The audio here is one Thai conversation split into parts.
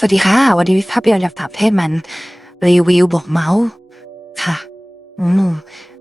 สวัสดีค่ะ วันนี้ภาพยนตร์จากต่างประเทศมันรีวิวบอกเมาส์ค่ะอืม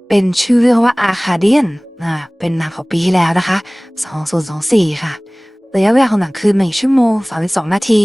เป็นชื่อเรื่องว่าอาคาเดียนอ่าเป็นหนังของปีที่แล้วนะคะ2024 ค่ะระยะเวลาของหนังคือ1ชั่วโมง32นาที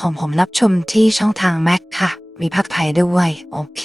ของผมรับชมที่ช่องทางแม็กค่ะ มีภาคไทยด้วย โอเค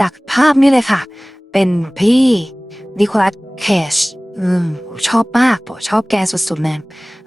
จากภาพนี้เลยค่ะ เป็นพี่นิโคลัสเคช อืมชอบมากผมชอบแกสุดๆเลย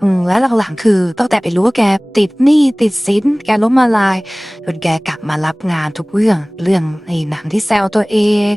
อืมแล้วหลังๆคือตั้งแต่ไปรู้ว่าแกติดหนี้ติดสินแกล้มละลายจนแกกลับมารับงานทุกเรื่อง เรื่องในหนังที่แซวตัวเอง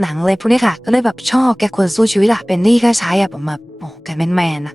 หนังเลยพวกนี้ค่ะ ก็เลยแบบชอบแกคนสู้ชีวิตอะเป็นหนี้ก็ใช้อะผมแบบโอ้แกแมนแมนๆอะ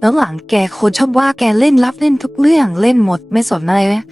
แล้วหลังแกคนชอบว่าแกเล่นรับเล่นทุกเรื่องเล่นหมดไม่สนอะไรเลย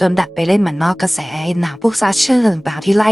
จนดัดไปเล่นเหมือนนอกกระแสหนังพวกซาเชอร์ต่างๆที่ไล่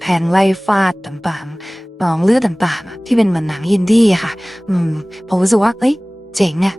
แทงไล่ฟาดต่างๆ นองเลือดต่างๆที่เป็นเหมือนหนังยินดี้อะค่ะ อืมผมรู้สึกว่าเอ้ย เจ๋งอะ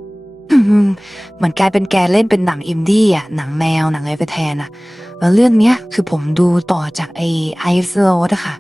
เหมือนกลายเป็นแกเล่นเป็นหนังอินดี้อะหนังแนวหนังอะไรไปแทนอะแล้วเรื่องเนี้ย คือผมดูต่อจากไอไอซ์โรดอะค่ะ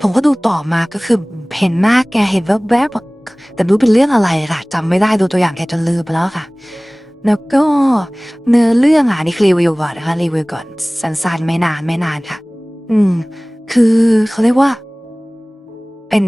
ผมก็ดูต่อมาก็คือเห็นหน้าแกเห็นแวบๆแต่รู้เป็นเรื่องอะไรค่ะจำไม่ได้ดูตัวอย่างแกจนลืมไปแล้วค่ะ แล้วก็เนื้อเรื่องอะนี่คือรีวิวก่อนนะคะรีวิวก่อนสั้นๆไม่นานไม่นานค่ะ อืม คือเขาเรียกว่า เป็น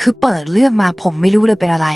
คือเปิดเรื่องมาผมไม่รู้เลยเป็นอะไร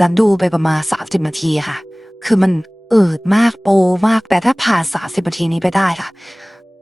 ดันดูไปประมาณสามสิบนาทีค่ะ คือมันเอิดมากโปมาก แต่ถ้าผ่านสามสิบนาทีนี้ไปได้ค่ะ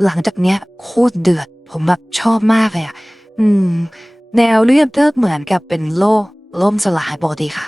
หลังจากเนี้ยโคตรเดือด ผมแบบชอบมากเลยอะ อืม แนวเรื่องก็เหมือนกับเป็นโลกล่มสลายปกติค่ะ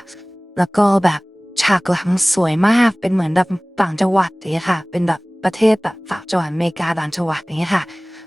แล้วก็แบบฉากหลังสวยมาก เป็นเหมือนแบบต่างจังหวัดอย่างเงี้ยค่ะ เป็นแบบประเทศแบบฝากจังหวัดอเมริกาต่างจังหวัดอย่างเงี้ยค่ะ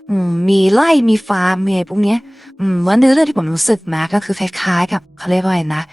อืมมีไร่มีฟาร์มมีอะไรพวกเนี้ยอืมว่าเนื้อเรื่องที่ผมรู้สึกมาก็คือคล้ายๆกับเขาเรียกว่าอะไรนะ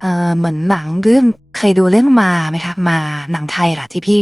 เออเหมือนหนังเรื่องเคยดูเรื่องมาไหมคะมาหนังไทยล่ะที่พี่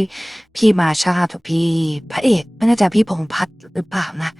พี่มาชากับพี่พระเอกไม่แน่ใจพี่พงพัฒน์หรือเปล่านะ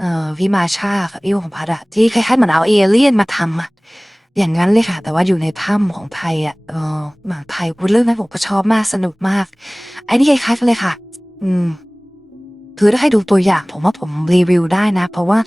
เออพี่มาชากับพี่พงพัฒน์อะที่คล้ายๆเหมือนเอาเอเลี่ยนมาทำอะอย่างนั้นเลยค่ะ แต่ว่าอยู่ในถ้ำของไทยอะเออหนังไทยพูดเรื่องนั้นผมก็ชอบมากสนุกมากไอ้นี่คล้ายๆกันเลยค่ะ อืม คือถ้าให้ดูตัวอย่างผมว่าผมรีวิวได้นะ เพราะว่า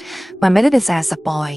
มันไม่ได้เป็นแซสปอย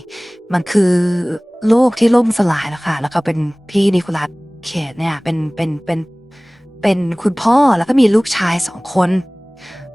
มันคือโลกที่ล่มสลายแล้วค่ะ แล้วก็เป็นพี่นิโคลัสเคทเนี่ย เป็นเป็นเป็นเป็นคุณพ่อแล้วก็มีลูกชายสองคน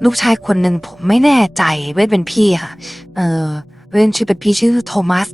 ลูกชายคนหนึ่งผมไม่แน่ใจเว้นเป็นพี่ค่ะ เออเว้นชื่อเป็นพี่ชื่อโทมัส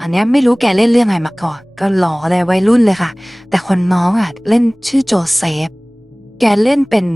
อันนี้ไม่รู้แกเล่นเรื่องอะไรมาก่อน ก็หล่อเลยวัยรุ่นเลยค่ะ แต่คนน้องอะเล่นชื่อโจเซฟ กเล่นเป็น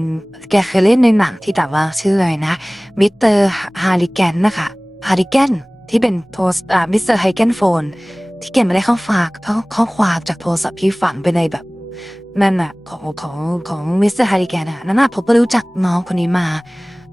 แกเคยเล่นในหนังที่แบบว่าชื่ออะไรนะมิสเตอร์ฮาริแกนนะคะฮาริแกนที่เป็นโทรสอ่ามิสเตอร์ไฮแกนโฟนที่เขียนมาได้ข้อฝากข้อความจากโทรศัพท์ที่ฝังไปในแบบนั่นน่ะของของของมิสเตอร์ฮาริแกนอะนั่นน่ะผมก็รู้จักน้องคนนี้มา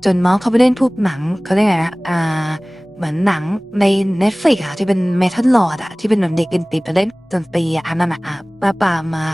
จนน้องเขาไปเล่นพวกหนังเขาเรียกไงนะอ่าเหมือนหนังใน Netflix อะที่เป็นเมทัลลอร์ดอะที่เป็นแบบเด็กติดไปเล่นดนตรีอะอันนั้นอะอะป้าปามา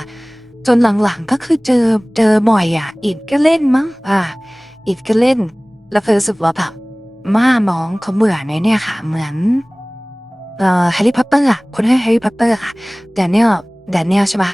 จนหลังๆก็คือเจอเจอบ่อยอะ อิดก็เล่นมั้งอ่าอิดก็เล่น แล้วเคยรู้สึกว่าแบบม่ามองเขาเหมือนในเนี่ยค่ะ เหมือนเอ่อแฮร์รี่พอตเตอร์อะคนให้แฮร์รี่พอตเตอร์ค่ะแดเนียลแดเนียลใช่ปะ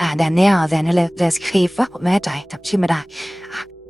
อ่าแดเนียลแดเนียลเดสคลีฟว่าผมไม่แน่ใจจำชื่อไม่ได้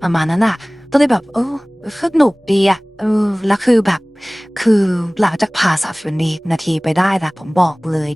ประมาณนั้นอะก็เลยแบบเออสนุกดีอะเออแล้วคือแบบ คือหลังจากผ่าสามสิบนาทีไปได้นะผมบอกเลย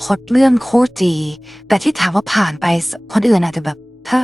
พดเรื่องโคตรดี แต่ที่ถามว่าผ่านไปคนอื่นอาจจะแบบ ถ้า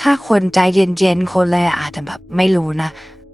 ถ้าคนใจเย็นๆคนเลยอาจจะแบบไม่รู้นะ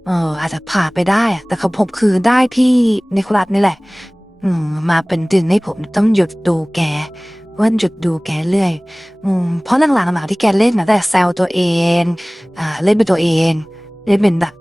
เอออาจจะผ่านไปได้ แต่ของผมคือได้พี่ในคลัสนี่แหละ อืม มาเป็นดึงให้ผมต้องหยุดดูแกว่าหยุดดูแกเรื่อยอืมเพราะหลังๆหลังที่แกเล่นนะแต่แซวตัวเอง อ่า เล่นเป็นตัวเอง เล่นเป็นแบบ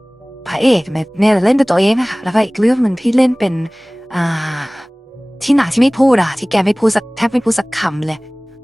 พระเอกเนี่ยเล่นเป็นตัวเองอะค่ะแล้วก็อีกเรื่องหนึ่งที่เล่นเป็นอ่าที่หนังที่ไม่พูดอะที่แกไม่พูดสักแทบไม่พูดสักคำเลย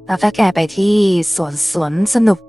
แล้วถ้าแกไปที่สวนสวนสนุก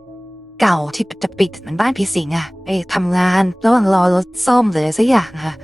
เก่าที่จะปิดเหมือนบ้านผีสิงอะไปทำงานระหว่างรอรถซ่อมหรืออะไรสักอย่างอะ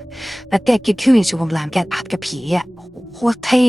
แล้วแกกินขึ้นอยู่ชูโรงแรมแกอัดกับผีอะโคตรเท่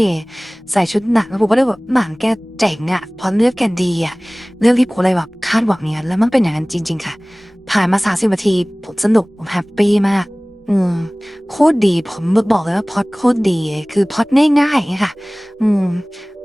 ใส่ชุดหนังแล้วผมก็เลยแบบหนังแกเจ๋งอะพราะเลือกแกดีอะเรื่องที่ผมเลยแบบคาดหวังเนี้ยแล้วมันเป็นอย่างนั้นจริง ๆ ค่ะ ผ่านมาสามสิบนาที ผมสนุก ผมแฮปปี้มาก อืมโคตรดี ผมบอกเลยว่าพอดโคตรดี คือพอดง่ายๆค่ะ อืม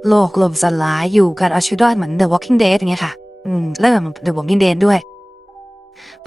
โลกลมสลายอยู่กันเอาชีวิตรอดเหมือน The Walking Dead อย่างเงี้ยค่ะ อืมเริ่ม The Walking Dead ด้วย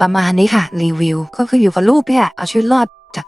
ประมาณนี้ค่ะ รีวิว ก็คืออยู่กับลูกเนี่ยเอาชีวิตรอดจาก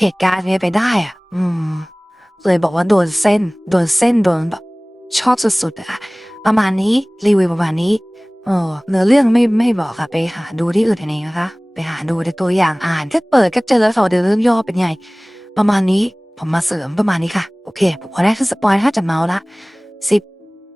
เหตุการณ์นี้ไปได้อะ อืม เลยบอกว่าโดนเส้น โดนเส้นโดนแบบชอบสุดๆอะประมาณนี้รีวิวประมาณนี้ เออเนื้อเรื่องไม่ไม่บอกค่ะ ไปหาดูที่อื่นเองนะคะ ไปหาดูในตัวอย่างอ่านก็เปิดก็เจอแล้วสอเดือนเรื่องย่อเป็นไง ประมาณนี้ผมมาเสริมประมาณนี้ค่ะ โอเคผมขอแรกคือสปอยถ้าจะเมาละสิบ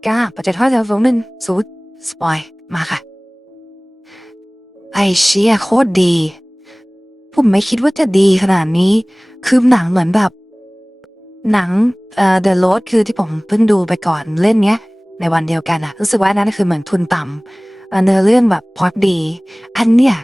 เก้าปัจจัยทอดจะสองหนึ่งศูนย์สปอยมาค่ะ ไอเชียโคตรดีผมไม่คิดว่าจะดีขนาดนี้ คือหนังเหมือนแบบ หนังเอ่อ The Road คือที่ผมเพิ่งดูไปก่อนเล่นเนี้ย ในวันเดียวกันอะรู้สึกว่านั้นคือเหมือนทุนต่ำเนื้อเรื่องแบบพอดดี อันเนี้ย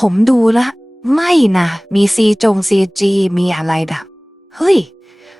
ผมดูละไม่นะมีซีจงซีจีมีอะไรแบบเฮ้ย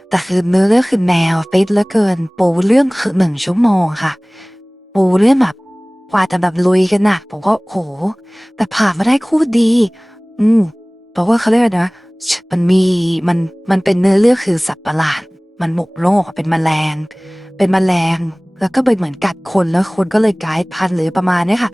แต่คือเนื้อเรื่องคือแนวฟิตเหลือเกิน ปูเรื่องคือหนึ่งชั่วโมงค่ะ ปูเรื่องแบบกว่าจะแบบลุยกันนะผมก็โห แต่ผ่านมาได้คู่ดี อืมบอกว่าเขาเรียกว่านะมันมีมันมันเป็นเนื้อเรื่องคือสัตว์ประหลาด มันหมกโลกเป็นแมลง เป็นแมลง แล้วก็ไปเหมือนกัดคนแล้วคนก็เลยกลายพันธุ์หรือประมาณนี้ค่ะ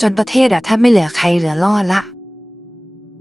จนประเทศอะถ้าไม่เหลือใครเหลือรอดละ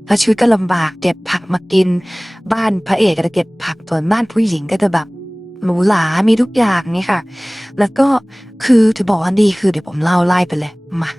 แล้วชีวิตก็ลำบากเก็บผักมากิน บ้านพระเอกก็จะเก็บผักส่วนบ้านผู้หญิงก็จะแบบหรูหรามีทุกอย่างนี่ค่ะ แล้วก็คือถือบอกว่าดีคือเดี๋ยวผมเล่าไล่ไปเลยมา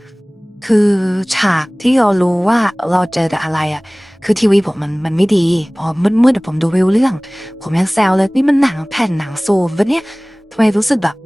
คือฉากที่เรารู้ว่าเราเจอแต่อะไรอะ คือทีวีผมมันมันไม่ดี พอมืดๆแต่ผมดูไม่รู้เรื่อง ผมยังแซวเลยนี่มันหนังแผ่นหนังซูมวะเนี่ย ทำไมรู้สึกแบบ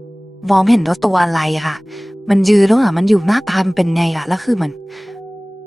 มองไม่เห็นว่าตัวอะไรอะค่ะ มันยืนแล้วอะมันอยู่หน้าตามันเป็นไงอะแล้วคือมือน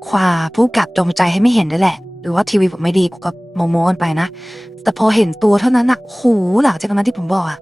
ควาผู้กับจงใจให้ไม่เห็นนั่นแหละ หรือว่าทีวีผมไม่ดีผมก็โมโมกันไปนะ แต่พอเห็นตัวเท่านั้นอะโหหลังจากนั้นที่ผมบอกอะ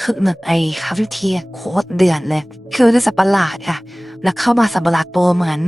คือเหมือนไอ้คาฟิเทียโคตรเดือดเลย คือได้สัตว์ประหลาดค่ะแล้วเข้ามาสัตว์ประหลาดตัวเหมือน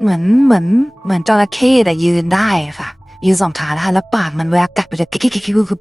เหมือนเหมือนเหมือนจระเข้แต่ยืนได้ค่ะยืนสองขาได้แล้วปากมันเวลากัดมันจะกิ๊กกิ๊กกิ๊กกิ๊กคือ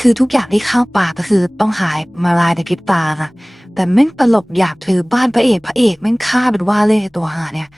คือทุกอย่างที่เข้าปากก็คือต้องหายมาลายในพริบตาค่ะ แต่แม่งตลบอยากถือบ้านพระเอกพระเอกแม่งฆ่าเป็นว่าเลยตัวหาเนี่ย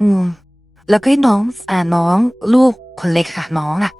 อืม แล้วก็น้องอ่าน้องลูกคนเล็กค่ะน้องอะ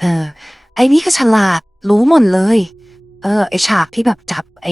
เออ ไอ้นี่ก็ฉลาดรู้หมดเลย เออ ไอฉากที่แบบจับไอ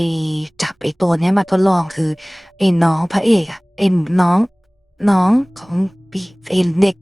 จับไอตัวเนี้ยมาทดลองคือไอ้น้องพระเอกอะไอ้น้อง น้องของปีไอเด็ก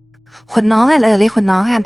คนน้องอะเออเรียกคนน้องกัน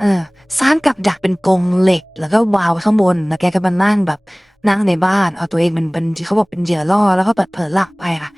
เออสร้างกับดักเป็นกรงเหล็ก แล้วก็วาวข้างบน แล้วแกก็มานั่งแบบนั่งในบ้าน เอาตัวเองเป็นเป็นเขาบอกเป็นเหยื่อล่อ แล้วก็เปิดเผยหลักไปค่ะ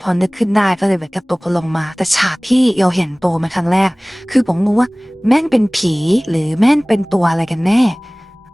พอนึกขึ้นได้ก็เลยแบบกับตัวพลงมา แต่ฉากที่เราเห็นตัวมันครั้งแรก คือผมงงว่าแม่งเป็นผีหรือแม่งเป็นตัวอะไรกันแน่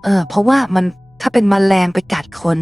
เออ เพราะว่ามันถ้าเป็นมแมลงไปกัดคน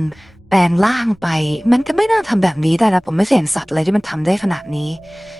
แปลงร่างไป มันก็ไม่น่าทำแบบนี้ได้นะผมไม่เคยเห็นสัตว์อะไรที่มันทำได้ขนาดนี้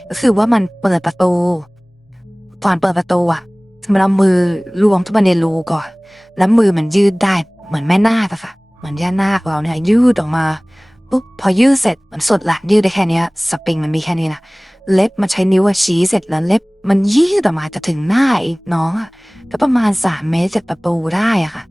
ก็คือว่ามันเปิดประตูก่อนเปิดประตูอะ มันเอามือล้วงทุกในรูก่อน แล้วมือมันยืดได้เหมือนแม่นาคอะค่ะ เหมือนย่านาคเราเนี่ยยืดออกมาปุ๊บพอยืดเสร็จมันสุดละยืดได้แค่นี้สปริงมันมีแค่นี้นะเล็บมันใช้นิ้วชี้เสร็จแล้วเล็บมันยืดออกมาจะถึงหน้าอีกน้องอะก็ประมาณสามเมตรจากประตูได้อะค่ะ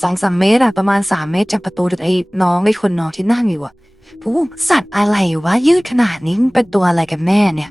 สองสามเมตรอะประมาณสามเมตรจากประตูไอ้น้องไอ้คนน้องที่นั่งอยู่อะผู้สัตว์อะไรวะยืดขนาดนี้เป็นตัวอะไรกันแน่เนี่ย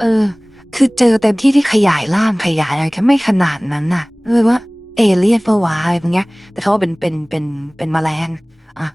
เออ คือเจอเต็มที่ที่ขยายร่างขยายอะไรแค่ไม่ขนาดนั้นน่ะเออว่าเอเลี่ยนเปล่าวะอะไรอย่างเงี้ย แต่เขาเป็นเป็นเป็นเป็นแมลงอะ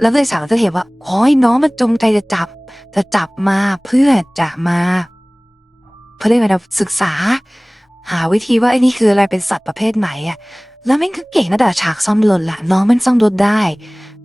แล้วในสาวจะเห็นว่าโอ้ยน้องมันจงใจจะจับ จะจับมาเพื่อจะมาเพื่อได้มาศึกษา หาวิธีว่าไอ้นี่คืออะไรเป็นสัตว์ประเภทไหนอะ แล้วม่งก็เก่งนะแต่ฉากซ่อมรถละน้องมันซ่อมรถได้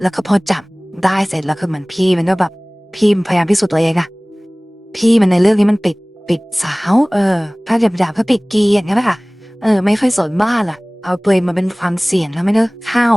แล้วก็พอจับได้เสร็จแล้วคือเหมือนพี่มันก็แบบพี่พยายามพิสูจน์ตัวเองอะพี่มันในเรื่องนี้มันปิด ปิดสาว เออถ้าจะด่าเพื่อปิดเกียร์อย่างเงี้ยค่ะ เออ ไม่ค่อยสนบ้านล่ะ เอาตัวเองมาเป็นความเสี่ยงแล้วไม่เลิกเข้า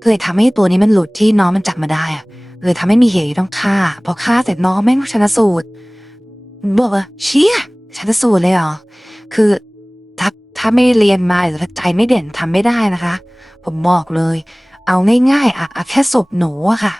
ก็เลยทำให้ตัวนี้มันหลุดที่น้องมันจับมาได้อะเลยทำให้มีเหตุต้องฆ่า พอฆ่าเสร็จน้องแม่งชนะสูตรบอกว่าเชี่ยชนะสูตรเลยเหรอ คือถ้าถ้าไม่เรียนมาหรือใจไม่เด่นทำไม่ได้นะคะ ผมบอกเลย เอาง่ายๆอะอะแค่ศพหนูอะค่ะ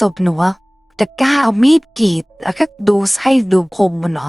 ศพหนูจะกล้าเอามีดกรีดแล้วก็ดูไส้ดูคมมันเหรอ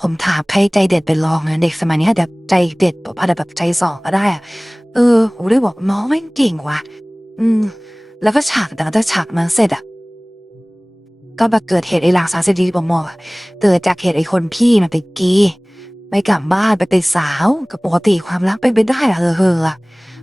ผมถามใครใจเด็ดไปลองนะเด็กสมัยนี้อาจจะใจเด็ดอาจจะแบบใจสองก็ได้อะเออผมเลยบอกน้องแม่งเก่งว่ะ อืม แล้วก็ฉากแต่ถ้าฉากนั้นเสร็จอะก็มาเกิดเหตุไอ้หลังสารเสพติดที่ผมบอกอเกิดจากเหตุไอ้คนพี่มันไปกีไปกลับบ้านไปติดสาวกับปกติความรักเป็นไปได้เหรอเออเออ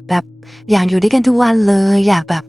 แบบอยากอยู่ด้วยกันทุกวันเลยอยากแบบ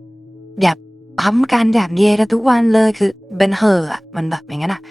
อยากปั๊มกันแบบเย่กันทุกวันเลยคือเป็นเหออะมันแบบอย่างนั้นอะ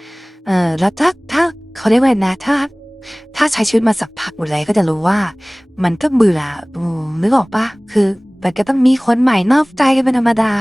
เออแล้วถ้าถ้าเขาเรียกว่านะถ้า ถ้าใช้ชีวิตมาสักพักหมดเลยก็จะรู้ว่า มันก็เบื่ออืมนึกออกปะคือมันก็ต้องมีคนใหม่นอกใจกันเป็นธรรมดา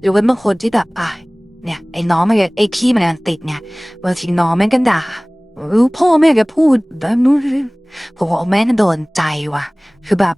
หรือว่าบางคนที่แบบอะเนี่ยไอ้น้องมันก็ไอ้พี่มันติดเนี่ยบางทีน้องแม่งก็ด่าเออพ่อแม่ก็พูดแบบนู้นผมว่าแม่น่ะโดนใจว่ะ คือแบบ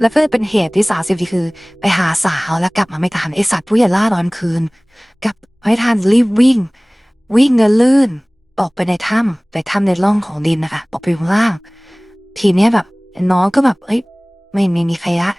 แล้วก็เป็นเหตุที่สาวสิบที่คือ ไปหาสาวแล้วกลับมาไม่ทันไอสัตว์ผู้ใหญ่ล่าตอนคืน กลับไม่ทันรีบวิ่ง วิ่งเงินลื่น ออกไปในถ้ำไปถ้ำในร่องของดินนะคะออกไปข้างล่าง ทีเนี้ยแบบน้องก็แบบเอ้ย ไม่ม่มีใครละ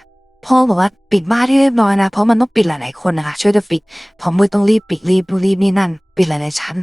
พ่อบอกว่าปิดบ้านให้เรียบร้อยนะ เพราะมันต้องปิดหลายๆคนนะคะ ช่วยจะปิดพอมือต้องรีบปิดรีบรีบนี่นั่น ปิดหลายๆชั้น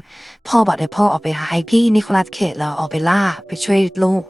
พ่อบอกให้พ่อออกไปหาไอ้พี่นิโคลัสเคทแล้วออกไปล่าไปช่วยลูก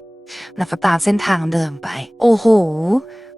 แล้วก็ตามเส้นทางเดิมไป โอ้โห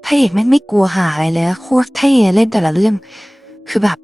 พระเอกแม่งไม่กลัวหาอะไรเลยโคตรเท่เล่นแต่ละเรื่อง คือแบบ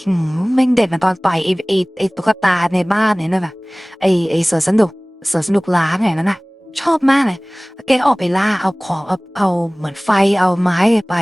หืมแม่งเด็ดมาตอนปล่อยไอ้ไอ้ไอ้ตุ๊กตาในบ้านเนี่ยนะแบบไอ้ไอ้สวนสนุกสวนสนุกล้างไงนั่นน่ะ ชอบมากเลยแกออกไปล่าเอาของเอาเอาเหมือนไฟเอาไม้ไป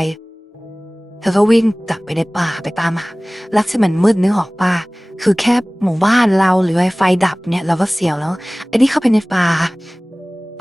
เธอก็วิ่งกลับไปในป่าไปตามหาลักษณะมันมืดนึกออกป่าคือแค่หมู่บ้านเราหรือไฟดับเนี่ย เราก็เสียวแล้วไอ้นี่เข้าไปในป่า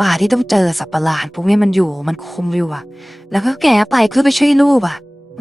ป่าที่ต้องเจอสัตว์ประหลาดพวกนี้มันอยู่มันคุมอยู่อะแล้วก็แกไปเพื่อไปช่วยลูกอะ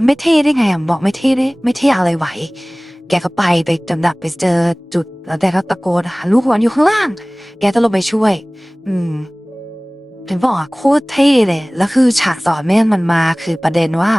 ไม่เท่ได้ไงอะบอกไม่เท่ได้ไม่เท่อะไรไหว แกก็ไปไปจำดักไปเจอจุด แล้วแกก็ตะโกนหาลูกวันอยู่ข้างล่าง แกต้องลงไปช่วย อืมถึงบอกอะโคตรเท่เลยแล้วคือฉากสอนแม่มันมาคือประเด็นว่า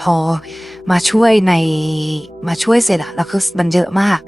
พอมาช่วยในมาช่วยเสร็จอะแล้วคือมันเยอะมาก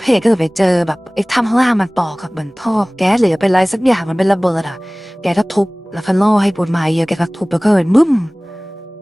เอกก็ไปเจอแบบไอ้ถ้ำข้างล่างมันต่อกับเหมือนท่อแก๊สหรือเป็นอะไรสักอย่างมันเป็นระเบิดอะแกก็ทุบแล้วก็ล่อให้ปวดไม้เยอะแกก็ทุบแล้วก็เลยบึ้ม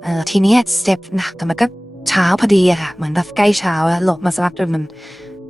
เออทีนี้เจ็บหนักแต่มันก็เช้าพอดีอะค่ะ เหมือนแบบใกล้เช้าแล้วหลบมาสักพักจนมัน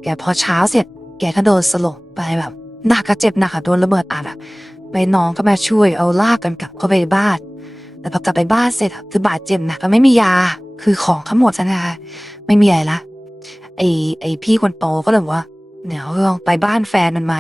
แกพอเช้าเสร็จ แกก็โดนสลบไปแบบหนักก็เจ็บหนักอะโดนระเบิดอัดอะไปน้องก็มาช่วยเอาลากกันกลับเข้าไปบ้านแต่พอกลับไปบ้านเสร็จคือบาดเจ็บหนักก็ไม่มียา คือของทั้งหมดนะคะไม่มีอะไรละไอไอพี่คนโตก็เลยบอกว่าเดี๋ยวลองไปบ้านแฟนมันไหม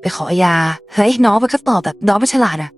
ไปขอยาเฮ้ยน้องมันก็ตอบแบบน้องไม่ฉลาดอะ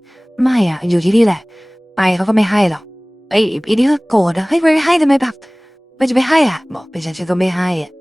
ไม่อะอยู่ที่นี่แหละ ไปเขาก็ไม่ให้หรอก ไอ้ไอ้นี่ก็โกรธอะเฮ้ยไม่ให้ทำไมแบบไม่จะไม่ให้อะบอกเป็นฉันฉันก็ไม่ให้อะ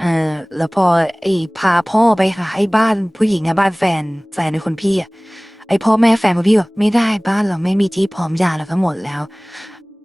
เออแล้วพอไอ้พาพ่อไปหาไอ้บ้านผู้หญิงอะบ้านแฟนแฟนในคนพี่อะไอ้พ่อแม่แฟนของพี่บอกไม่ได้บ้านเราไม่มีที่พร้อมยาแล้วก็หมดแล้ว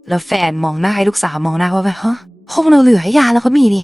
แล้วแฟนมองหน้าให้ลูกสาวมองหน้าว่าแบบฮะห้องเราเหลือให้ยาแล้วก็มีนี่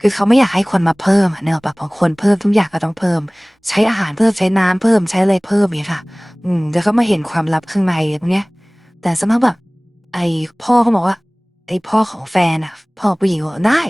คือเขาไม่อยากให้คนมาเพิ่มเนอะแบบพอคนเพิ่มทุกอย่างก็ต้องเพิ่ม ใช้อาหารเพิ่มใช้น้ำเพิ่มใช้อะไรเพิ่มอย่างเงี้ยค่ะ อืมแล้วก็มาเห็นความลับข้างในตรงเนี้ย แต่สมมติแบบ ไอ้พ่อเขาบอกว่า ไอ้พ่อของแฟนอะพ่อผู้หญิงบอกได้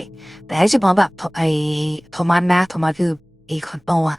แต่ให้เฉพาะแบบไอ้โทมัสนะโทมัสคือไอ้คนโตอะ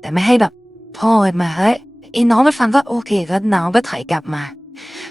แต่ไม่ให้แบบพ่อมาเฮ้ยไอ้น้องไปฟังก็โอเคก็น้องก็ถอยกลับมา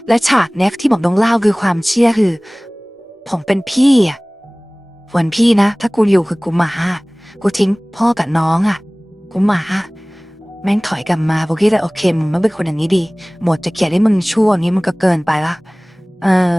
และฉากเนี้ยที่ผมต้องเล่าคือความเชื่อคือ ผมเป็นพี่อะวันพี่นะ ถ้ากูอยู่คือกูหมากูทิ้งพ่อกับน้องอะกูหมาแม่งถอยกลับมาผมคิดว่าโอเคมึงไม่เป็นคนอย่างนี้ดี หมดจะเขียนให้มึงชั่วอย่างนี้มันก็เกินไปละ เออ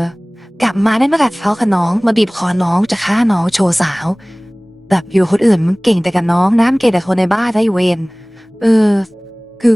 กลับมาได้มากัดเขากับน้อง มาบีบคอน้องจะฆ่าน้องโชว์สาว แบบอยู่คนอื่นมึงเก่งแต่กับน้องน้ำเก่งแต่คนในบ้านได้เวนเออ คือ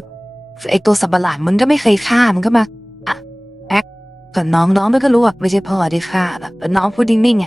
ไอตัวสับประหลาดมึงก็ไม่เคยฆ่ามึงก็มาอะแอคกับน้องน้องมันก็รู้ว่าไม่ใช่พ่อที่ฆ่าแบบน้องพูดนิ่งๆไง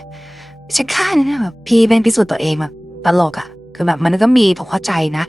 ฉันฆ่าเนี่ยนะแบบพี่เป็นพิสูจน์ตัวเองแบบตลกอะคือแบบมันก็มีผมเข้าใจนะ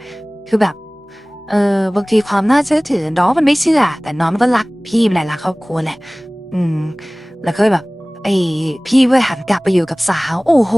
คือแบบ เออบางทีความน่าเชื่อถือน้องมันไม่เชื่อ แต่น้องมันก็รักพี่มันแหละรักครอบครัวแหละ อืม แล้วก็แบบไอ้พี่เว้ยหันกลับไปอยู่กับสาว โอ้โห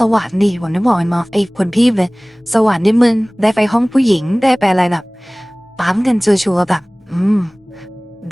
สวรรค์ดิผมได้บอกมันมาไอ้คนพี่เลยสวรรค์ดิมึงได้ไปห้องผู้หญิงได้ไปอะไรแบบปั๊มกันชัวร์ๆแบบ อืม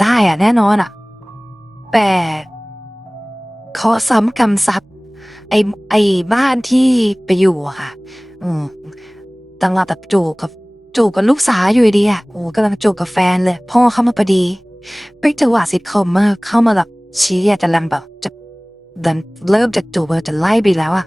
ได้อะแน่นอนอะแต่เคาะซ้ำกรรมซับไอ้ไอ้บ้านที่ไปอยู่อะค่ะ อืมตั้งหลับแบบจูบกับจูบกับลูกสาวอยู่ดีอะโอ้กำลังจูบกับแฟนเลย พ่อเข้ามาพอดี ไปจังหวะซิทคอมมากเข้ามาแบบชี้อะจะลังแบบจะดันเริ่มจะจูบจะไล่ไปแล้วอะ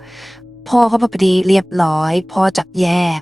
พ่อเขาพอดีเรียบร้อย พ่อจับแยก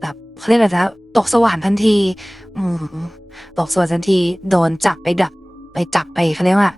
แบบเขาเรียกอะไรนะตกสวรรค์ทันที อืมตกสวรรค์ทันที โดนจับไปดับ ไปจับไปเขาเรียกว่า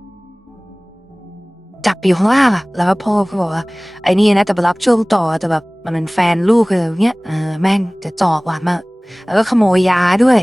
จับปอยู่ข้างล่างอะแล้วก็พ่อก็บอกว่าไอ้นี่นะจะไปรับช่วงต่อแต่แบบมันเป็นแฟนลูกเลยเงี้ยเออแม่งจะจอกว่ะมากแล้วก็ขโมยยาด้วย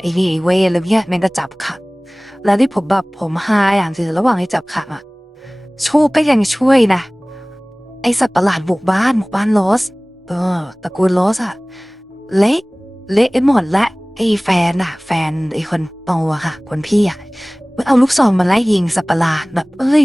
ไอ้นี่เวรอะไรเงี้ยแม่งก็จับขัง แล้วที่ผมแบบผมฮาอย่างคือระหว่างที่จับขังอะโชคก็ยังช่วยนะ ไอสัตว์ประหลาดบุกบ้านบุกบ้านโรสเออตระกูลโรสอะเละเละหมดและไอแฟนอะแฟนไอคนโตอะค่ะ คนพี่อะเอาลูกซองมาไล่ยิงสัตว์ประหลาดแบบ เอ้ย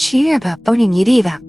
เชี่ยแบบต้องอย่างนี้ดิแบบ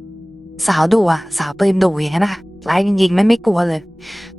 สาวดุอะสาวปืนดุอย่างนั้นนะไล่ยิงๆไม่ไม่กลัวเลย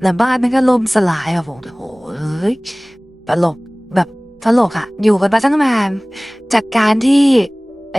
แล้วบ้านมันก็ล่มสลายอะผมโอ้โหเอ้ยตลกแบบ ตลกอะอยู่กันมาตั้งนานจากการที่ไอ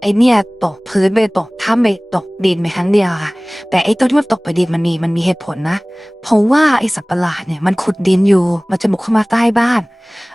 ไอเนี่ยตกพื้นไปตกถ้ำไปตกดินไปครั้งเดียวค่ะ แต่ไอตัวที่มันตกไปดินมันมีมันมีเหตุผลนะ เพราะว่าไอสัตว์ประหลาดเนี่ยมันขุดดินอยู่ มันจะบุกเข้ามาใต้บ้าน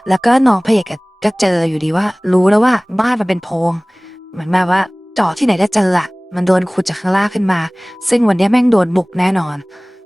แล้วก็น้องพระเอกอะก็เจออยู่ดีว่า รู้แล้วว่าบ้านมันเป็นโพรงเหมือนแบบว่าเจาะที่ไหนได้เจออะมันโดนขุดจากข้างล่างขึ้นมา ซึ่งวันนี้แม่งโดนบุกแน่นอน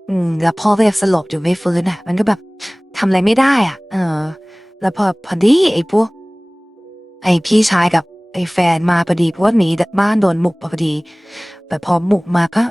อืมแล้วพ่อก็ยังสลบอยู่ไม่ฟื้นอะ มันก็แบบทำอะไรไม่ได้อะ เออ แล้วพอพอดีไอ้พวกไอ้พี่ชายกับไอ้แฟนมาพอดีเพราะว่าหนีจากบ้านโดนบุกพอดี แต่พอบุกมาก็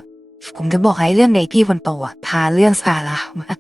ผมจะบอกให้เรื่องในพี่คนโตอะพาเรื่องสาระมา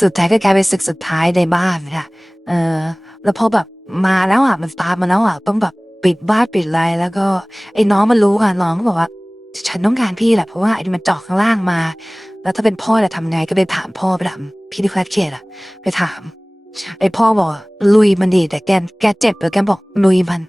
สุดท้ายก็กลายเป็นศึกสุดท้ายในบ้านนี่ยเออ แล้วพอแบบมาแล้วอะมันตามมาแล้วอะต้องแบบปิดบ้านปิดอะไรแล้วก็ไอ้น้องมันรู้ค่ะน้องก็บอกว่า ฉันต้องการพี่แหละเพราะว่าไอ้นี่มันเจาะข้างล่างมา แล้วถ้าเป็นพ่อจะทำไงก็ไปถามพ่อไปถามพี่ที่แคสเขตอะไปถาม ไอ้พ่อบอกลุยมันดีแต่แกแกเจ็บแล้วแกบอกลุยมัน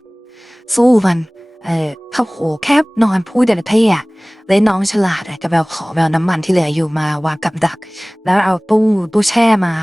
สู้มันเออถ้าโหแค่นอนพูดแต่ละเท่อะแล้วน้องฉลาดอะก็แบบขอแบบน้ำมันที่เหลืออยู่มาวางกับดัก แล้วเอาตู้ตู้แช่มา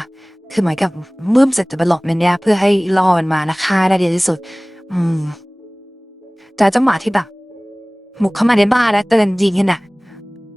คือเหมือนกับมื่มเสร็จจะไปหลบมันเนี่ยเพื่อให้ล่อมันมานะฆ่าได้ดีที่สุด อืมแต่จังหวะที่แบบหมุกเข้ามาในบ้านแล้วเตือนยิงกันน่ะ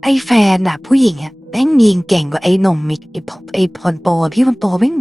ไอ้แฟนน่ะผู้หญิงอะแม่งยิงเก่งกว่าไอ้นุ่มอีกไอ้พไอ้พลโปพี่พลโปแม่ง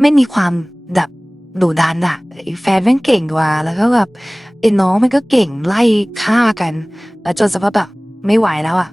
ไม่มีความแบบดุดันอะแฟนแม่งเก่งกว่า แล้วก็แบบไอ้น้องมันก็เก่งไล่ฆ่ากัน แล้วจนสภาพแบบไม่ไหวแล้วอะ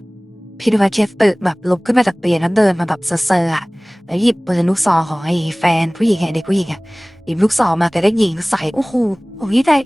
พี่ดูว่าเคสตื่นแบบลุกขึ้นมาจากเตียงแล้วเดินมาแบบเซอร์ๆอะแล้วหยิบปืนลูกซองของไอ้แฟนผู้หญิงไอ้เด็กผู้หญิงอะหยิบลูกซองมาแต่ได้ยิงใส่โอ้โหโอ้ยได้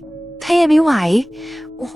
เท่ไม่ไหว โอ้โห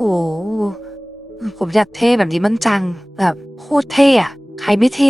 ผมอยากเท่แบบนี้มันจังแบบโคตรเท่อะใครไม่เท่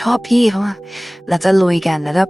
ชอบพี่เขาอะแล้วจะลุยกันแล้วก็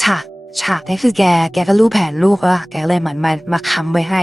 ฉาก ฉากนี้คือแก แกก็รู้แผนลูกว่าแกเลยเหมือนมามาค้ำไว้ให้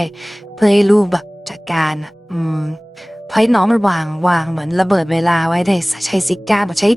เพื่อให้ลูกแบบจัดการอะอืมพราะให้น้องมันวางวางเหมือนระเบิดเวลาไว้ได้ใช้ซิก้าแบบใช้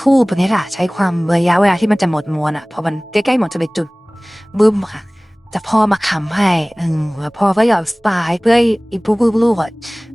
ทูบนี้ค่ะ ใช้ความระยะเวลาที่มันจะหมดมวลอะพอมันใกล้ๆหมดจะไปจุดบึ้มค่ะจะพ่อมาค้ำให้อืมแล้วพ่อก็อยากสปายเพื่อให้อีพวกลูกๆอะ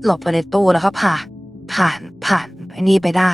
หลบไปในตู้แล้วก็ผ่าน ผ่านผ่านไอ้นี่ไปได้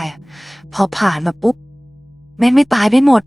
พอผ่านมาปุ๊บแม่ไม่ตายไม่หมด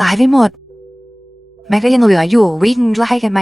ตายไม่หมด แม่งก็ยังเหลืออยู่วิ่งไล่กันไป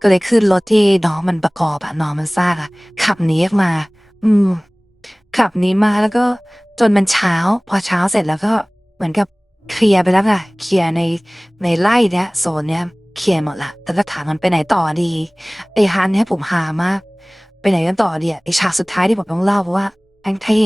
ก็เลยขึ้นรถที่น้องมันประกอบอะน้องมันซากอะขับหนีออกมา อืม ขับหนีมาแล้วก็จนมันเช้า พอเช้าเสร็จแล้วก็เหมือนกับเคลียร์ไปแล้วค่ะเคลียร์ในในไร่เนี้ยโซนเนี้ยเคลียร์หมดละแต่ก็ถามมันไปไหนต่อดีไอ้ฮันเนี้ยผมหามาก ไปไหนกันต่อดีไอ้ฉากสุดท้ายที่ผมต้องเล่าเพราะว่าแองเท่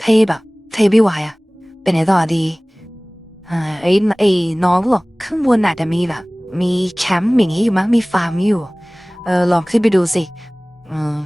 เท่แบบ เท่ไม่ไหวอะไปไหนต่อดี ไอ้ไอ้น้องก็บอกข้างบนอาจจะมีแบบมีแคมป์อย่างนี้อยู่มั้งมีฟาร์มอยู่ เออลองขึ้นไปดูสิอืม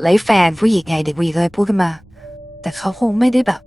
แล้วไอ้แฟนผู้หญิงไงเด็กผู้หญิงก็เลยพูดขึ้นมา แต่เขาคงไม่ได้แบบ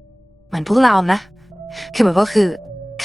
เหมือนพวกเรานะคือเหมือนก็คือ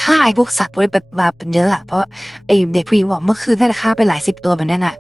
ฆ่าไอ้พวกสัตว์พวกนี้แบบมาเป็นเยอะอะเพราะไอ้เด็กผู้หญิงบอกเมื่อคืนน่าจะฆ่าไปหลายสิบตัวเหมือนนั่นอะ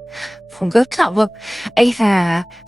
ผมก็ถามว่าไอ้แฟ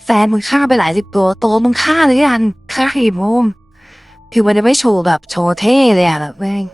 แฟนมึงฆ่าไปหลายสิบตัวโตมึงฆ่าหรือยังฆ่ากี่มง คือมันจะไม่โชว์แบบโชว์เท่เลยอะแบบแม่ง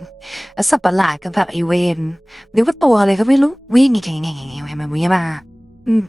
แล้วสัตว์ประหลาดกับแบบไอเวนหรือว่าตัวอะไรก็ไม่รู้วิ่งอย่างเงี้ยอย่างเงี้ยอย่างเงี้ยมันวิ่งมาอืม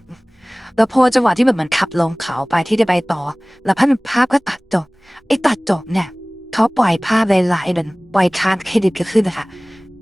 แล้วพอจังหวะที่แบบมันขับลงเขาไปที่จะไปต่อ แล้วภาพภาพก็ตัดจบไอ้ตัดจบเนี่ยเขาปล่อยภาพหลายๆเดือนปล่อยคานเครดิตก็ขึ้นนะคะ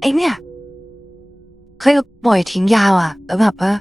ไอ้เนี่ยเคยปล่อยทิ้งยาวอะแล้วแบบว่า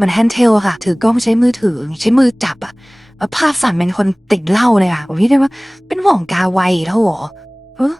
มันแฮนด์เทลค่ะ ถือกล้องใช้มือถือใช้มือจับอะ ภาพสันเป็นคนติดเหล้าเลยอะผมคิดได้ว่า เป็นหว่องกาไวเท่าหรอเออ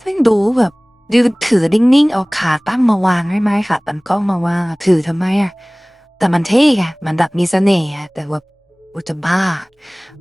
แม่งดูแบบยืนถือนิ่งๆเอาขาตั้งมาวางได้ไหมค่ะตั้งกล้องมาวางถือทำไมอะ แต่มันเท่ไงมันแบบมีเสน่ห์อะแต่ว่ากูจะบ้า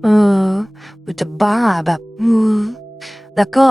เออกูจะบ้าแบบอือแล้วก็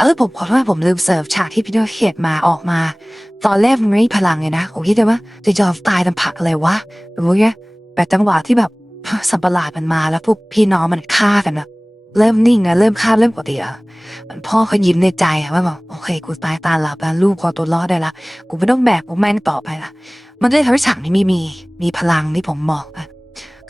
เออผมขอโทษผมลืมเสิร์ฟฉากที่พี่ด้วยเขียนมาออกมา ตอนแรกมันไม่มีพลังเลยนะผมคิดเลยว่าจะยอมตายทำผักอะไรวะรู้ไงแต่จังหวะที่แบบ สัมประหลาดมันมาแล้วพวกพี่น้องมันฆ่ากันอะเริ่มนิ่งอะเริ่มฆ่าเริ่มปกติอะมันพ่อเขายิ้มในใจอะว่าแบบโอเค กูตายตาหลับแล้วลูกพอตัวรอดได้ละกูไม่ต้องแบกกูแม่ต่อไปละมันได้ทำให้ฉากนี้มีมีมีพลังที่ผมบอกอะ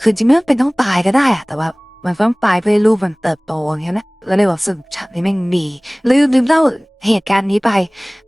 คือจริงไม่จำเป็นต้องตายก็ได้อะแต่ว่ามันก็ต้องตายเพื่อให้ลูกมันเติบโตอย่างเงี้ยนะแล้วเลยบอกสึกฉากนี้แม่งดีลืมลืมเล่าเหตุการณ์นี้ไป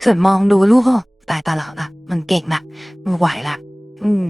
ส่วนมองดูลูกก็ตายตาหลับละมันเก่งนะมันไหวละอืม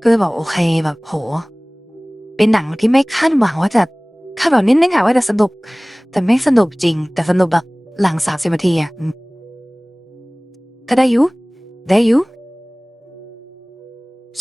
ก็เลยบอกโอเคแบบโห เป็นหนังที่ไม่คาดหวังว่าจะคาดหวังนิดนึงค่ะว่าจะสนุก แต่ไม่สนุกจริง แต่สนุกแบบหลังสามสิบนาทีอะก็ได้อยู่ได้อยู่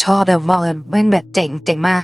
ชอบแบบบอกเลยแม่งแบบเจ๋งเจ๋งมาก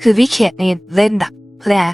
คือวิเคทนี่เล่นดักเพลย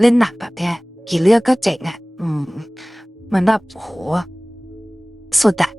เล่นหนักแบบเนี้ยกี่เรื่องก็เจ๋งอะ อืมเหมือนแบบโหสุดอะ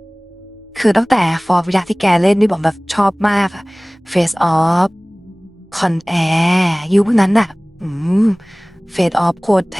คือตั้งแต่ฟอร์วิยาที่แกเล่นนี่บอกแบบชอบมากอะ Face Off คอนแอร์ยุคนั้นอะอืม Face Off โคตรเท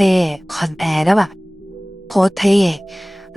คอนแอร์แล้วแบบโคตรเท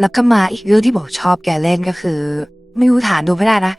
แล้วก็มาอีกเรื่องที่บอกชอบแกเล่นก็คือ ไม่รู้ฐานดูไม่ได้นะ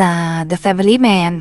The The Family Man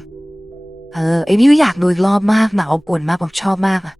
เออไอพี่อยากดูอีกรอบมากหนาวอบอุ่นมากผมชอบมากอะ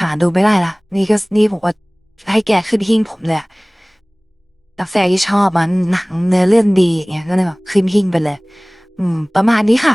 หาดูไม่ได้ละนี่ก็นี่ผมว่าให้แกขึ้นหิ้งผมเลยอะนักแสดงที่ชอบมันหนังเนื้อเรื่องดีอย่างเงี้ยก็เลยแบบขึ้นหิ้งไปเลย อืม ประมาณนี้ค่ะ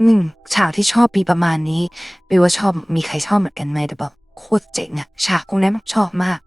อืมฉากที่ชอบมีประมาณนี้ไม่ว่าชอบมีใครชอบเหมือนกันไหมแต่แบบโคตรเจ๋งอะฉากพวกนี้มันชอบมาก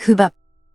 คือแบบ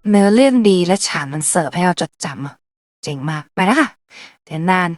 เนื้อเรื่องดีและฉากมันเสิร์ฟให้เราจดจำอะเจ๋งมากไปแล้วค่ะเดี๋ยวนาน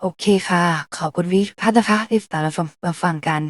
โอเคค่ะ ขอบคุณวิพัฒน์นะคะที่ติดตามรับฟังรับฟังกัน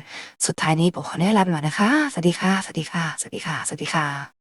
สุดท้ายนี้ผมขออนุญาตลาไปก่อนนะคะ สวัสดีค่ะ สวัสดีค่ะ สวัสดีค่ะ สวัสดีค่ะ